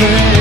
Yeah.